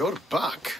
You're back.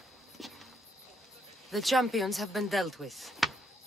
The champions have been dealt with.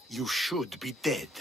You should be dead.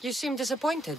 You seem disappointed.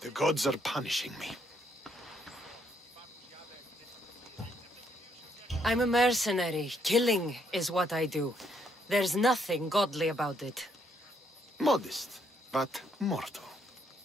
The gods are punishing me. I'm a mercenary. Killing is what I do. There's nothing godly about it. Modest, but mortal.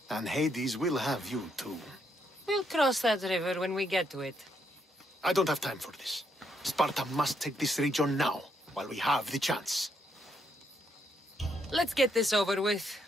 And Hades will have you too. We'll cross that river when we get to it. I don't have time for this. Sparta must take this region now, while we have the chance. Let's get this over with.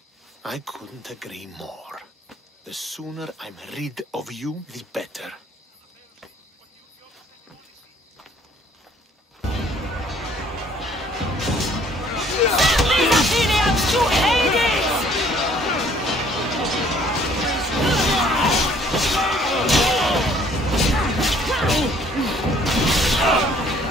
I couldn't agree more. The sooner I'm rid of you, the better. These Athenians to Hades!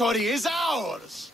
The victory is ours!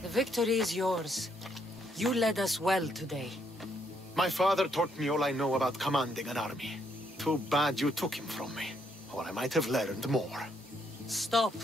The victory is yours. You led us well today. My father taught me all I know about commanding an army. Too bad you took him from me, or I might have learned more. Stop.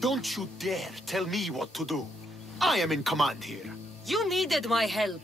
Don't you dare tell me what to do. I am in command here. You needed my help.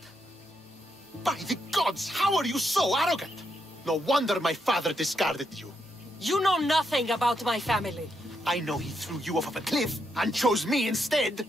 By the gods, how are you so arrogant? No wonder my father discarded you. You know nothing about my family. I know he threw you off of a cliff and chose me instead.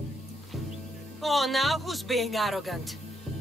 Oh, now who's being arrogant?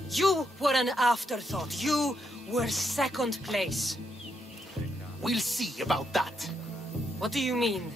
You were an afterthought. You were second place. We'll see about that. What do you mean?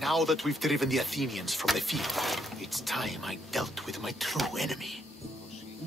Now that we've driven the Athenians from the field, it's time I dealt with my true enemy.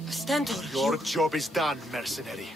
Stentor, Your you... job is done, mercenary.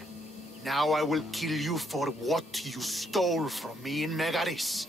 Now I will kill you for what you stole from me in Megaris.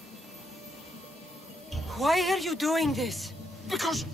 Why are you doing this? Because...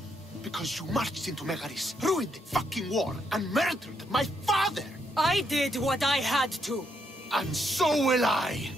because you marched into Megaris, ruined the fucking war, and murdered my father! I did what I had to. And so will I!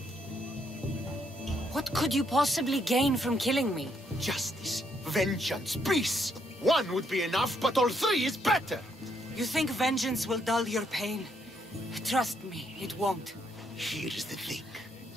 What could you possibly gain from killing me? Justice, vengeance, peace! One would be enough, but all three is better! You think vengeance will dull your pain? Trust me, it won't. Here's the thing.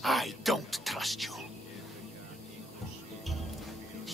I don't trust you.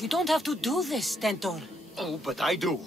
You don't have to do this, Stentor. Oh, but I do.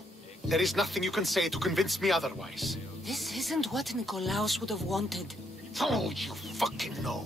There is nothing you can say to convince me otherwise. This isn't what Nikolaos would have wanted. Oh, you fucking know.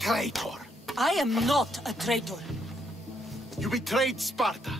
Traitor. I am not a traitor. You betrayed Sparta.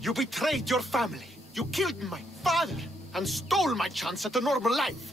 You betrayed your family. You killed my father and stole my chance at a normal life.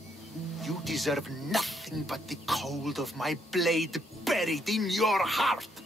You deserve nothing but the cold of my blade buried in your heart.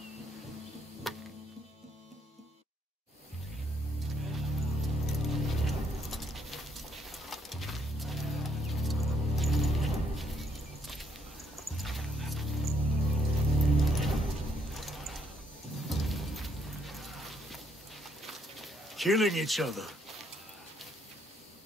Killing each other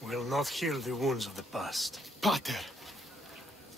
will not heal the wounds of the past. Pater,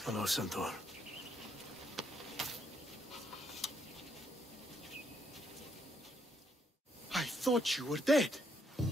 Hello, Stentor. I thought you were dead.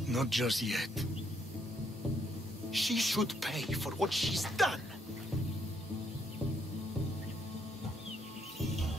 Not just yet. She should pay for what she's done.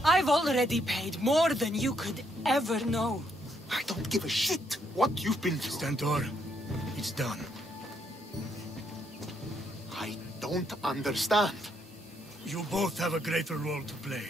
I've already paid more than you could ever know. I don't give a shit what you've been through. Stentor, it's done. I don't understand. You both have a greater role to play.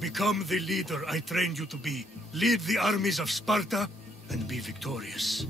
Become the leader I trained you to be. Lead the armies of Sparta and be victorious.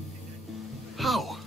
How?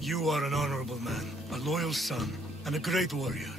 You are an honorable man, a loyal son, and a great warrior.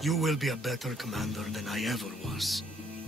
You will be a better commander than I ever was.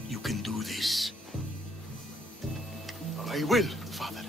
You can do this. I will, father.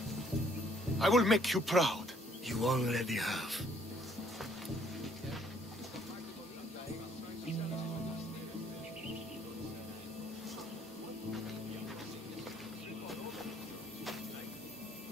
I will make you proud. You already have.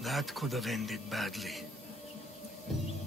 That could have ended badly.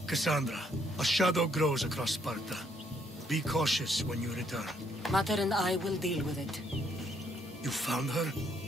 Kassandra, a shadow grows across Sparta. Be cautious when you return. Mater and I will deal with it. You found her?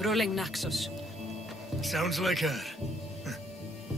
Ruling Naxos. Sounds like her.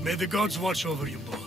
May the gods watch over you both.